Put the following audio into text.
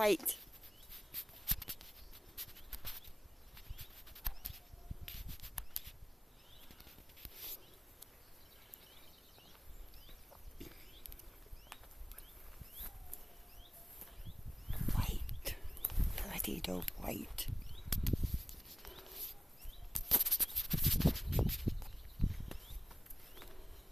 White. White. Bloody dope white.